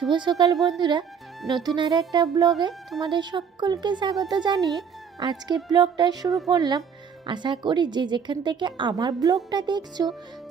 সকাল বন্ধুরা। নতুন আর একটা ব্লগে তোমাদের সকলকে স্বাগত জানিয়ে আজকে ব্লগটা শুরু করলাম। আশা করি যে যেখান থেকে আমার ব্লগটা দেখছ,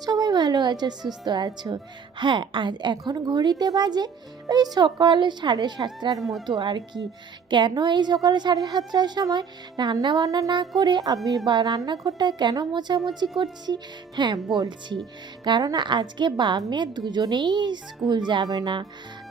সবাই ভালো আছো, সুস্থ আছো। হ্যাঁ আজ এখন ঘড়িতে বাজে ওই সকাল সাড়ে সাতটার মতো আর কি। কেন এই সকাল সাড়ে সাতটার সময় রান্না বান্না না করে আমি বা রান্নাঘরটা কেন মোছামুছি করছি? হ্যাঁ বলছি। কারণ আজকে বা মেয়ে দুজনেই স্কুল যাবে না।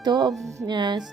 তো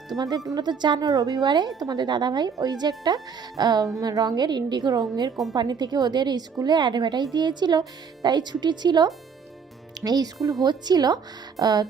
তোমাদের, তোমরা তো জানো রবিবারে তোমাদের দাদাভাই ওই যে একটা রঙের, ইন্ডিগো রঙের কোম্পানি থেকে ওদের স্কুলে অ্যাডভার্টাইজ দিয়েছিল। তাই ছুটি ছিল, এই স্কুল হচ্ছিল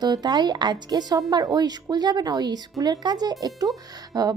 তো তাই আজকে সোমবার ওই স্কুল যাবে না, ওই স্কুলের কাজে একটু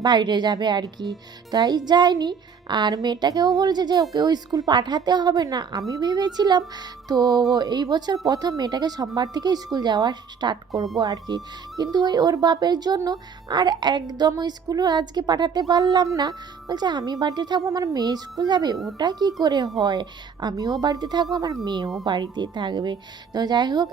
বাইরে যাবে আর কি। তাই যায়নি আর মেয়েটাকেও বলছে যে ওকে ওই স্কুল পাঠাতে হবে না। আমি ভেবেছিলাম, তো এই বছর প্রথম মেয়েটাকে সোমবার থেকে স্কুল যাওয়া স্টার্ট করব আর কি। কিন্তু ওই ওর বাপের জন্য আর একদম স্কুলে আজকে পাঠাতে পারলাম না। বলছে, আমি বাড়িতে থাকব, আমার মেয়ে স্কুল যাবে? ওটা কি করে হয়? আমিও বাড়িতে থাকব, আমার মেয়েও বাড়িতে থাকবে। তো যাই হোক,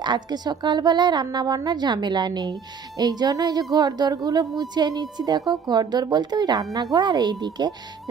আজকে সকালবেলায় রান্নাবান্নার ঝামেলা নেই। এই জন্য এই যে ঘর দরগুলো মুছে নিচ্ছি, দেখো ঘর দর বলতে ওই রান্নাঘর আর এইদিকে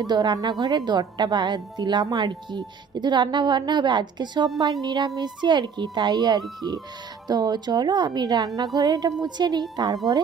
দ- রান্নাঘরের দরটা বা দিলাম আর কি। যেহেতু রান্না বান্না হবে, আজকে সোমবার নিরামিষই আর কি, তাই আর কি। তো চলো আমি রান্নাঘরে এটা মুছে নিই, তারপরে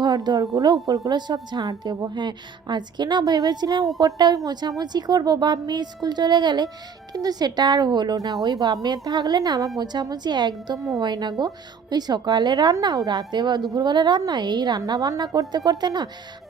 ঘর দরগুলো উপরগুলো সব ঝাড় দেবো। হ্যাঁ আজকে না ভেবেছিলাম উপরটা ওই মোছামুছি করব বা মেয়ে স্কুল চলে গেলে। কিন্তু সেটা আর হলো না। ওই বা মেয়ে থাকলে না আমার মোছামুছি একদম হয় না গো। ওই সকালে রান্না, ও রাতে বা দুপুরবেলা রান্না, এই রান্না বান্না করতে করতে না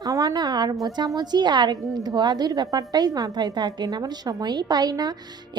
আমার না আর মোছামুছি আর ধোয়াধুয়ির ব্যাপারটাই মাথায় থাকে না। মানে সময়ই পাই না।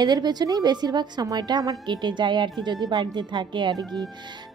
এদের পেছনেই বেশিরভাগ সময়টা আমার কেটে যায় আর কি, যদি বাড়িতে থাকে আর কি।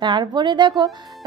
তারপরে দেখো,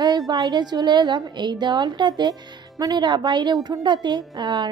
এই বাইরে চলে এলাম। এই দেওয়ালটাতে মানে বাইরে উঠোনটাতে আর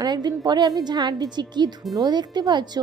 অনেকদিন পরে আমি ঝাঁট দিচ্ছি। কি ধুলো দেখতে পাচ্ছ?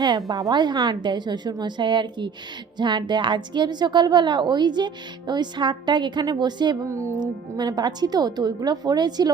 হ্যাঁ বাবা ঝাঁট দেয়, শ্বশুরমশাই আর কি ঝাঁট দেয়। আজকে আমি সকালবেলা ওই যে ওই শাকটা এখানে বসে মানে বাছি তো তো ওইগুলো পড়েছিল।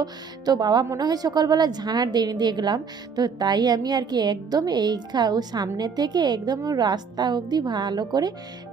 তো বাবা মনে হয় সকালবেলা ঝাড় দেয়নি দেখলাম। তো তাই আমি আর কি একদম এই ও সামনে থেকে একদম রাস্তা অবধি ভালো করে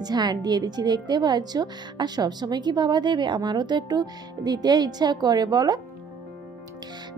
ঝাঁট দিয়ে দিচ্ছি, দেখতে পাচ্ছ? আর সব সময় কি বাবা দেবে? আমারও তো একটু দিতে ইচ্ছা করে, বলো?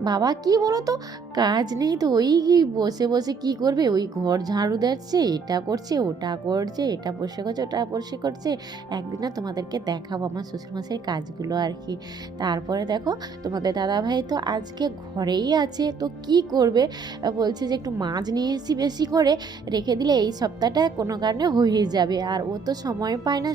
বাবা, কি বলো তো কাজ নেই তো, ওই বসে বসে কি করবে? ওই ঘর ঝাড়ু দিচ্ছে, এটা করছে, ওটা করছে, এটা বসে করছে, ওটা বসে করছে। একদিন না তোমাদেরকে দেখাবো আমার শ্বশুরমশাইয়ের কাজগুলো আর কি। তারপরে দেখো, তোমাদের দাদাভাই তো আজকে ঘরেই আছে, তো কি করবে? বলছে যে একটু মাছ নিয়ে এসি বেশি করে, রেখে দিলে এই সপ্তাহটা কোনো কারণে হয়ে যাবে। আর ও তো সময় পায় না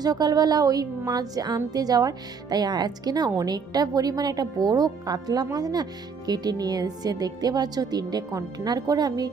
সকালবেলা ওই মাছ আনতে যাওয়ার। তাই আজকে না অনেকটা পরিমাণে একটা বড় কাতলা মাছ না কেটে নিয়ে এসছে। দেখতে পাচ্ছ, তিনটে কন্টেনার করে আমি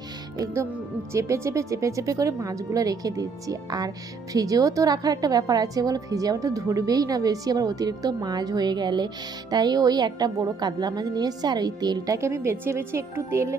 একদম চেপে চেপে চেপে চেপে করে মাছগুলো রেখে দিচ্ছি। আর ফ্রিজেও তো রাখার একটা ব্যাপার আছে, বলো ফ্রিজে আবার তো ধরবেই না বেশি, আবার অতিরিক্ত মাছ হয়ে গেলে। তাই ওই একটা বড় কাতলা মাছ নিয়ে এসছে, আর ওই তেলটাকে আমি বেছে বেছে একটু তেল,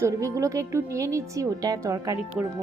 চর্বিগুলোকে একটু নিয়ে নিচ্ছি, ওটা তরকারি করব।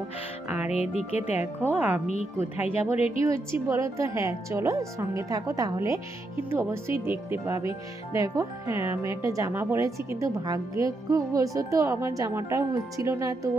আর এদিকে দেখো, আমি কোথায় যাব রেডি হচ্ছি বলো তো? হ্যাঁ চলো সঙ্গে থাকো, তাহলে কিন্তু অবশ্যই দেখতে পাবে। দেখো হ্যাঁ আমি একটা জামা পরেছি, কিন্তু ভাগ্যে খুব বসত আমার জামাটাও হচ্ছিল না, তো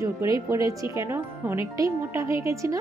জোর করেই পরেছি কেন? অনেকটাই মোটা হয়ে গেছি না?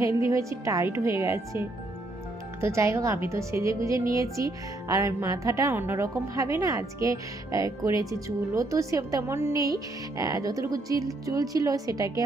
হেলদি হয়েছি টাইট হয়ে গেছে। তো যাই হোক, আমি তো সেজে গুজে নিয়েছি। আর মাথাটা অন্যরকমভাবে না আজকে করেছি, চুলও তো সে তেমন নেই। যতটুকু চুল চুল ছিল সেটাকে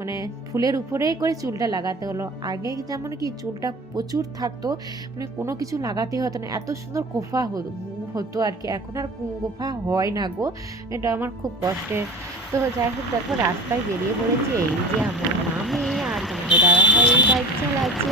মানে ফুলের উপরেই করে চুলটা লাগাতে হলো। আগে যেমন কি চুলটা প্রচুর থাকতো মানে কোনো কিছু লাগাতে হতো না। এত সুন্দর কোফা হতো- আর কি। এখন আর গুফা হয় না গো, এটা আমার খুব কষ্টের। তো যাই হোক দেখো রাস্তায় বেরিয়ে পড়েছে, এই যে আমার মামি আর তোমাদের দাদা ভাই বাইক চালাচ্ছে।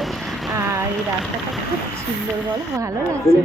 আর এই রাস্তাটা খুব সুন্দর বলো, ভালো লাগছে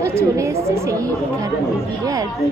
তো চলে এসছে সেই মন্দিরে আর কি।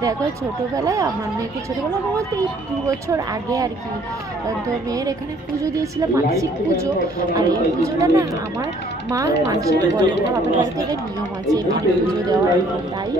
দেখো ছোটোবেলায় আমার মেয়েকে ছোটোবেলা বলতে এই দু বছর আগে আর কি, তো মেয়ের এখানে পুজো দিয়েছিলাম মানসিক পুজো। আর এই পুজোটা না আমার মা মাঝে বলে না বাপের বাড়ি থেকে নিয়ম আছে এখানে পুজো দেওয়ার তাই।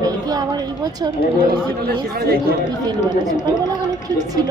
মেয়েকে আবার এই বছর পুজো দিয়ে এসেছি বিকেলবেলা। সকালবেলা হলে ঠিক ছিল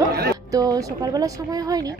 তো সকালবেলার সময় হয়নি।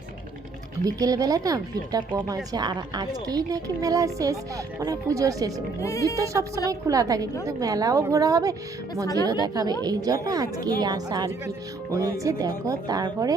বিকেলবেলা না ভিড়টা কম আছে। আর আজকেই নাকি মেলা শেষ মানে পুজো শেষ। মন্দির তো সবসময় খোলা থাকে, কিন্তু মেলাও ঘোরা হবে, মন্দিরও দেখাবে এই জন্য আজকেই আসা আর কি। ওই যে দেখো, তারপরে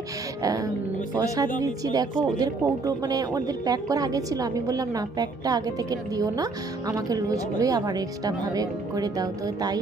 প্রসাদ নিচ্ছি দেখো। ওদের কৌটো মানে ওদের প্যাক করা আগে ছিল। আমি বললাম, না প্যাকটা আগে থেকে দিও না। আমাকে রোজগুলোই আবার এক্সট্রাভাবে করে দাও। তো তাই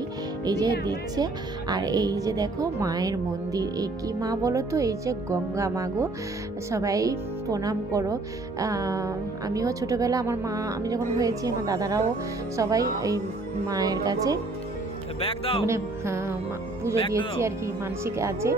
এই যে দিচ্ছে। আর এই যে দেখো, মায়ের মন্দির। এ কি মা বলো তো? এই যে গঙ্গা মা গো। সবাই প্রণাম করো। আমিও ছোটোবেলা আমার মা, আমি যখন হয়েছি, আমার দাদারাও সবাই এই মায়ের কাছে মানে পুজো দিয়েছি আর কি মানসিক আছে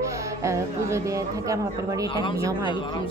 পুজো দেওয়া থাকে আমার বাপের বাড়ি এটা নিয়ম আর কি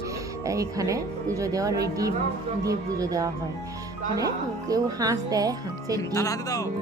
এখানে পুজো দেওয়ার ওই ডিম দিয়ে পুজো দেওয়া হয়। মানে কেউ হাঁস দেয় হাঁসের ডিম।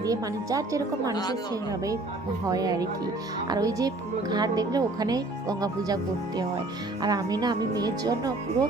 দিয়ে মানে যার যেরকম মানুষের। সেভাবেই হয় আর কি। আর ওই যে ঘাট দেখলে ওখানেই গঙ্গা পূজা করতে হয়। আর আমি না আমি মেয়ের জন্য পুরো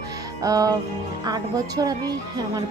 আট বছর আমি আমার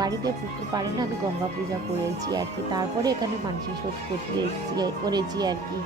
বাড়িতে পুকুর পাড়ে না আমি গঙ্গা পূজা করেছি আর কি। তারপরে এখানে মানসিক শোধ করতে এসেছি করেছি আর কি।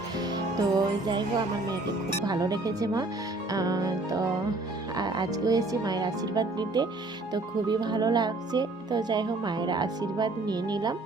তো যাই হোক, আমার মেয়েকে খুব ভালো রেখেছে মা। তো আজকেও এসেছি মায়ের আশীর্বাদ নিতে। তো খুবই ভালো লাগছে। তো যাই হোক, মায়ের আশীর্বাদ নিয়ে নিলাম।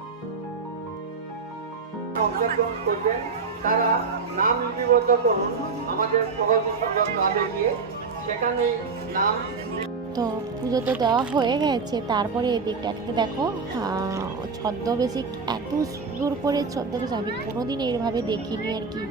তারা নাম লিপিবদ্ধ করুন। আমাদের সেখানে নাম তো পুজো তো দেওয়া হয়ে গেছে। তারপরে এদিকটা থেকে দেখো ছদ্মবেশী এত সুন্দর করে ছদ্মবেশ আমি কোনো কোনোদিন এইভাবে দেখিনি আর কি।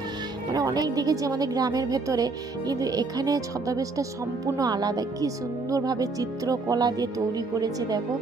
মানে অনেক দেখেছি আমাদের গ্রামের ভেতরে, কিন্তু এখানে ছদ্মবেশটা সম্পূর্ণ আলাদা। কি সুন্দরভাবে চিত্রকলা দিয়ে তৈরি করেছে, দেখো।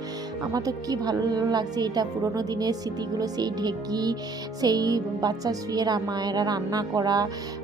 আমার তো কী ভালো লাগছে, এটা পুরোনো দিনের স্মৃতিগুলো, সেই ঢেকি, সেই বাচ্চা শুয়ে মায়েরা রান্না করা।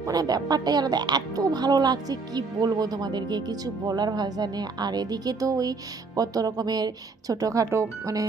মানে ব্যাপারটাই আলাদা। এত ভালো লাগছে, কি বলব তোমাদেরকে, কিছু বলার ভাষা নেই। আর এদিকে তো ওই কত রকমের ছোটোখাটো মানে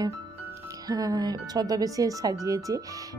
ছদ্মবেশে সাজিয়েছে।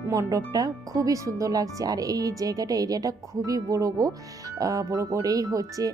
মণ্ডপটা খুবই সুন্দর লাগছে। আর এই জায়গাটা, এরিয়াটা খুবই বড় গো। বড় করেই হচ্ছে।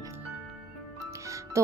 তো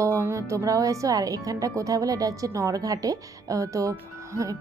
তোমরাও এসো। আর এখানটা কোথায় বলে? এটা হচ্ছে নরঘাটে। তো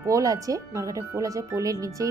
পোল আছে। নরঘাটে পোল আছে। পোলের নিচেই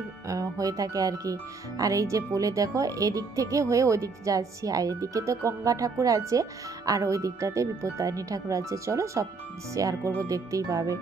হয়ে থাকে আর কি। আর এই যে পোলে দেখো, এদিক থেকে হয়ে ওই দিক যাচ্ছি। আর এদিকে তো গঙ্গা ঠাকুর আছে। আর ওই দিকটাতে বিপত্তারিণী ঠাকুর আছে। চলো সব শেয়ার করব, দেখতেই পাবে।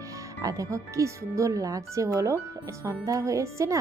আর দেখো কি সুন্দর লাগছে বলো, সন্ধ্যা হয়ে এসছে না?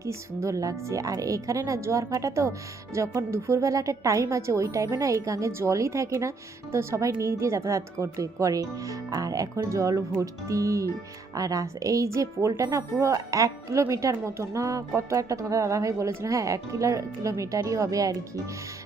কি সুন্দর লাগছে। আর এখানে না জোয়ার ভাটা তো, যখন দুপুরবেলা একটা টাইম আছে, ওই টাইমে না এই গাঙে জলই থাকে না, তো সবাই নিচ দিয়ে যাতায়াত করতে করে। আর এখন জল ভর্তি। আর এই যে পোলটা না পুরো এক কিলোমিটার মতো না, কত একটা তোমাদের দাদাভাই বলেছিল হ্যাঁ এক কিলো কিলোমিটারই হবে আর কি।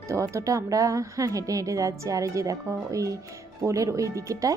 তো অতটা আমরা হেঁটে হেঁটে যাচ্ছি। আর এই যে দেখো, ওই পোলের ওই দিকেটায়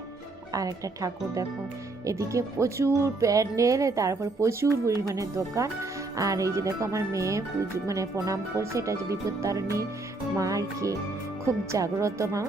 আর একটা ঠাকুর দেখো। এদিকে প্রচুর প্যান্ডেল, তারপর প্রচুর পরিমাণে দোকান। আর এই যে দেখো, আমার মেয়ে পুজো মানে প্রণাম করছে। এটা হচ্ছে বিপত্তারিণী মা আর কি। খুব জাগ্রত মা।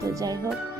তো যাই হোক।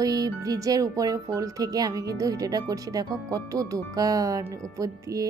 ওই ব্রিজের উপরে পোল থেকে আমি কিন্তু ভিডিওটা করছি। দেখো কত দোকান উপর দিয়ে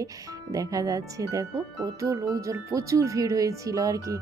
দেখা যাচ্ছে। দেখো কত লোকজন, প্রচুর ভিড় হয়েছিল আর কি।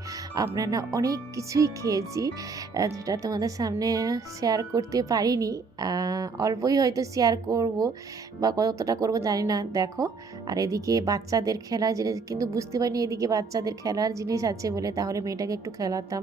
আমরা না অনেক কিছুই খেয়েছি যেটা তোমাদের সামনে শেয়ার করতে পারিনি। অল্পই হয়তো শেয়ার করব বা কতটা করব জানি না। দেখো, আর এদিকে বাচ্চাদের খেলার জিনিস, কিন্তু বুঝতে পারিনি এদিকে বাচ্চাদের খেলার জিনিস আছে বলে, তাহলে মেয়েটাকে একটু খেলাতাম।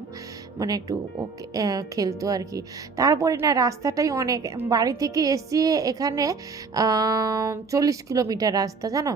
মানে একটু খেলতো আর কি। তারপরে না রাস্তাটাই অনেক, বাড়ি থেকে এসে এখানে চল্লিশ কিলোমিটার রাস্তা, জানো?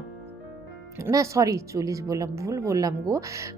না সরি চল্লিশ বললাম, ভুল বললাম গো।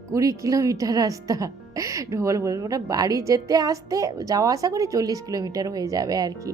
কুড়ি কিলোমিটার রাস্তা। ভুল বলব না, বাড়ি যেতে, আসতে, যাওয়া, আসা করে চল্লিশ কিলোমিটার হয়ে যাবে আর কি।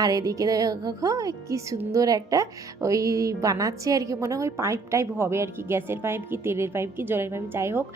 আর এদিকে দেখো কি সুন্দর একটা ওই বানাচ্ছে আর কি, মনে হয় পাইপ টাইপ হবে আর কি, গ্যাসের পাইপ কি, তেলের পাইপ কি, জলের পাইপ, যাই হোক,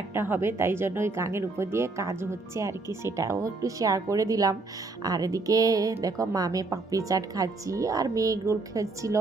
একটা হবে, তাই জন্য ওই গাঙের উপর দিয়ে কাজ হচ্ছে আর কি, সেটাও একটু শেয়ার করে দিলাম। আর এদিকে দেখো, মামে পাপড়ি চাট খাচ্ছি, আর মেয়ে এগরোল খাচ্ছিল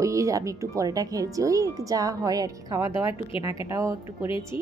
ওই আমি একটু পরেটা খেয়েছি ওই যা হয় আর কি খাওয়া দাওয়া একটু কেনাকাটাও একটু করেছি।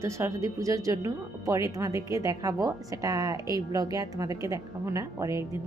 তো সরস্বতী পুজোর জন্য পরে তোমাদেরকে দেখাবো। সেটা এই ব্লগে আর তোমাদেরকে দেখাবো না, পরে একদিন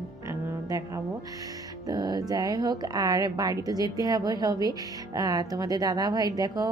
দেখাবো। তো যাই হোক, আর বাড়ি তো যেতে হবে হবে। তোমাদের দাদা ভাই দেখো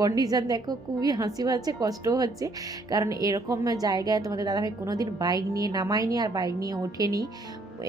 কন্ডিশন দেখো, খুবই হাসি পাচ্ছে, কষ্টও হচ্ছে। কারণ এরকম জায়গায় তোমাদের দাদাভাই কোনোদিন বাইক নিয়ে নামায়নি আর বাইক নিয়ে ওঠেনি।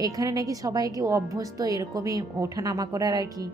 এখানে নাকি সবাইকে অভ্যস্ত এরকমই ওঠানামা করার আর কি।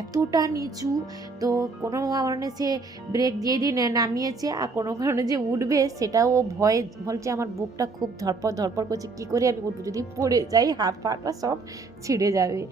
এতটা নিচু, তো কোনো কারণে সে ব্রেক দিয়ে দিয়ে নামিয়েছে আর কোনো কারণে যে উঠবে সেটাও ও ভয়ে বলছে, আমার বুকটা খুব ধরপড় ধরপড় করছে, কী করে আমি উঠবো? যদি পড়ে যাই, হাত পাটা সব ছিঁড়ে যাবে।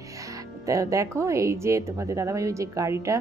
তা দেখো এই যে তোমাদের দাদাভাই, ওই যে গাড়িটা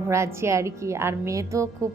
ঘোরাচ্ছে আর কি। আর মেয়ে তো খুব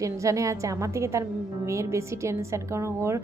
টেনশানে আছে। আমার থেকে তার মেয়ের বেশি টেনশান, কারণ ওর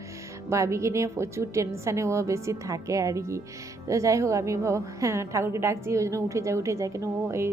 ভাবিকে নিয়ে প্রচুর টেনশানে ও বেশি থাকে আর কি। তো যাই হোক আমি হ্যাঁ, ঠাকুরকে ডাকছি ওই জন্য উঠে যায় উঠে যায় কেন ও এই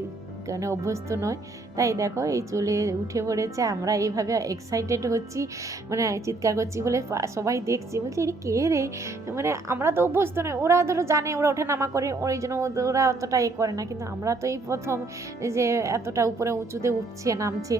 গানে অভ্যস্ত নয়। তাই দেখো এই চলে উঠে পড়েছে, আমরা এইভাবে এক্সাইটেড হচ্ছি মানে চিৎকার করছি বলে সবাই দেখছি। বলছে এটা কে রে? মানে আমরা তো অভ্যস্ত নয়, ওরা ধরো জানে, ওরা ওঠা নামা করে, ওই জন্য ওরা অতটা এ করে না। কিন্তু আমরা তো এই প্রথম যে এতটা উপরে উঁচুতে উঠছে, নামছে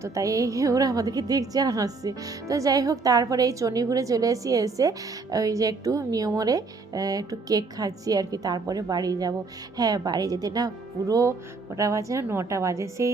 তো তাই ওরা আমাদেরকে দেখছে আর হাসছে। তো যাই হোক, তারপরে এই চণ্ডীপুরে চলে এসে এসে ওই যে একটু মিয়মরে একটু কেক খাচ্ছি আর কি, তারপরে বাড়ি যাব। হ্যাঁ বাড়ি যেতে না পুরো কটা বাজে না নটা বাজে। সেই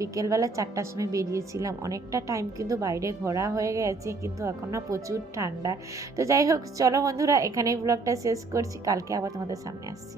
বিকেলবেলা চারটার সময় বেরিয়েছিলাম। অনেকটা টাইম কিন্তু বাইরে ঘোরা হয়ে গেছে, কিন্তু এখন না প্রচুর ঠান্ডা। তো যাই হোক, চলো বন্ধুরা, এখানেই ব্লগটা শেষ করছি। কালকে আবার তোমাদের সামনে আসছি।